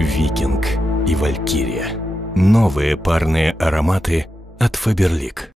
Викинг и Валькирия. Новые парные ароматы от Фаберлик.